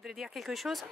voudrais dire quelque chose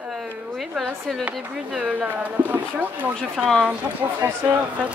Euh, oui, bah là c'est le début de la, peinture. Donc je vais faire un drapeau français en fait,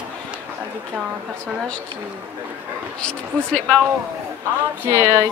avec un personnage qui, qui pousse les barreaux, qui, euh,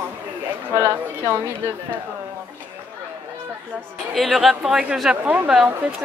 voilà, qui a envie de faire euh, sa place. Et le rapport avec le Japon, bah, en fait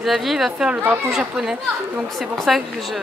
Xavier va faire le drapeau japonais. Donc c'est pour ça que je,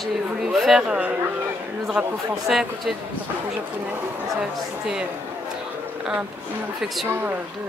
j'ai voulu faire le drapeau français à côté du drapeau japonais. C'était un- une réflexion euh, de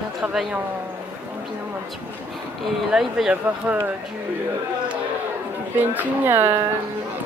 d'un travail en, en binôme un petit peu. Et là, il va y avoir euh, du, du painting euh,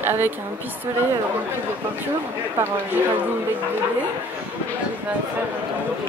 avec un pistolet rempli de peinture par Géraldine Becbélé qui va faire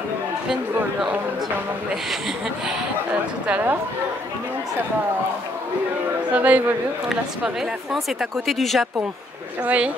du paintball, on dit en anglais, tout à l'heure. Donc ça va, ça va évoluer pour la soirée. La France est à côté du Japon. Oui,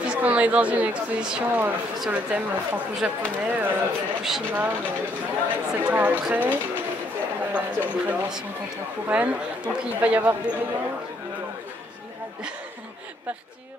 puisqu'on est dans une exposition euh, sur le thème franco-japonais, euh, Fukushima, euh, sept ans après, une radiation contemporaine. Donc il va y avoir des rayons partir.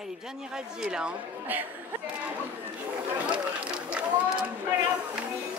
Elle est bien irradiée là. hein.